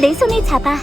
내 손을 잡아.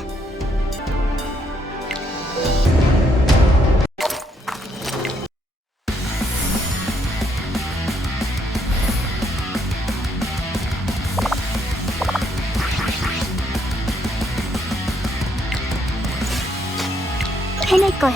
해낼 거야.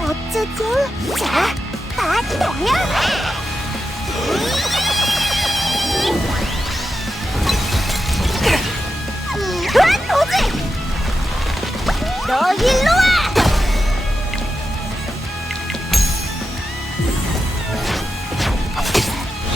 어쩌지? 자, 빠져요! 너 일로 와!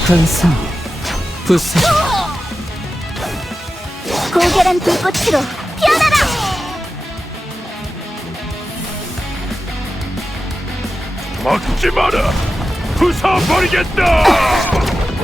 환상 부서 고결한 불꽃으로 피어나라! 막지 마라! 부숴버리겠다!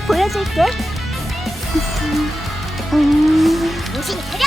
보여줄게. 음... 무신 차려!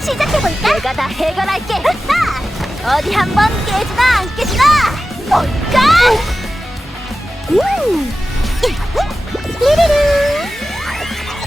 시작해볼까? 내가 다 해결할게! 어디 한번 깨지나 안 깨지나! 볼까? 음! 리리루!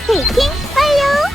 베이킹 완료!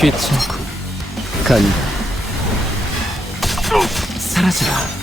귀찮고 간다 사라져라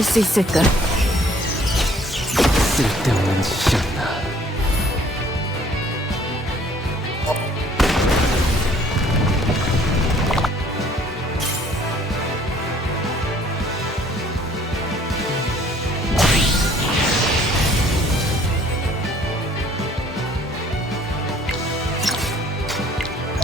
할 수 있을까? 쓸데없는 짓이었나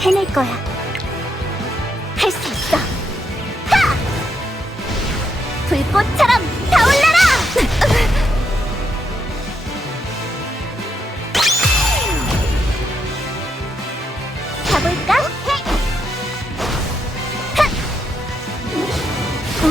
해낼 거야.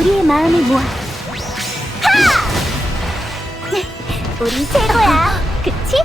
우리의 마음을 모아. 하! 우리 최고야. 그치?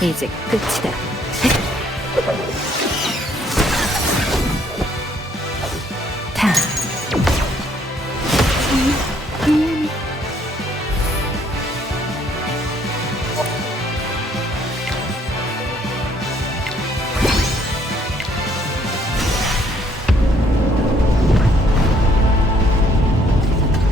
이제 끝이다. 다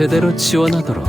제대로 지원하도록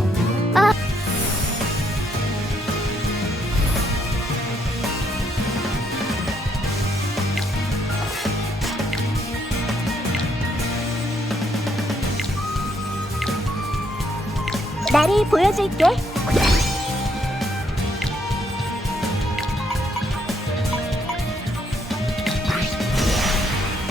나를 보여줄게.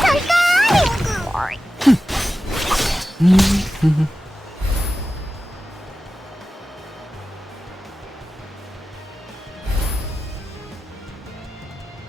잠깐!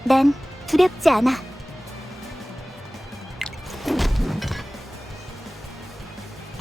난 두렵지 않아.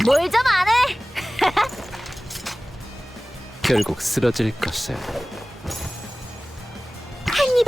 뭘 좀 안 해? 결국 쓰러질 것을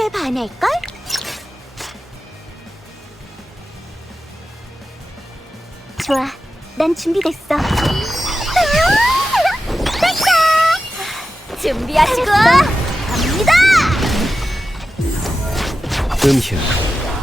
한 입에 반할걸? 좋아. 난 준비됐어. 됐다! 준비하시고 갑니다! 음흉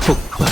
폭발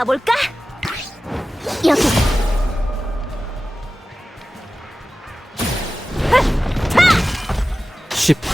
가볼까? 여기. 쉽군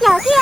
여기야.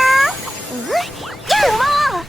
고마워.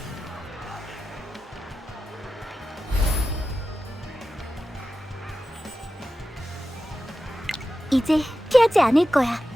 이제 피하지 않을 거야.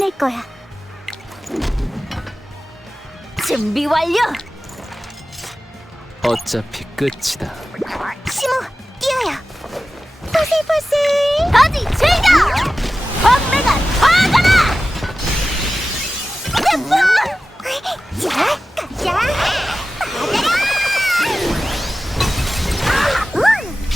해낼 거야. 준비 완료. 어차피 끝이다 시모, 뛰어요. 포슬포슬. 더지 즐겨. 번개가 터져라. 자, 가자.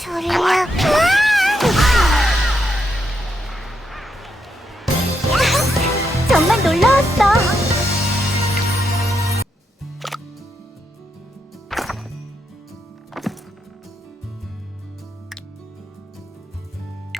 졸려. 정말 놀라웠어.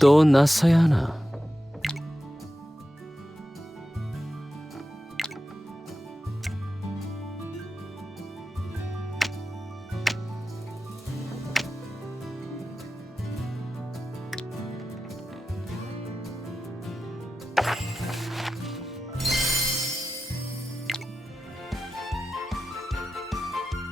또 나서야 하나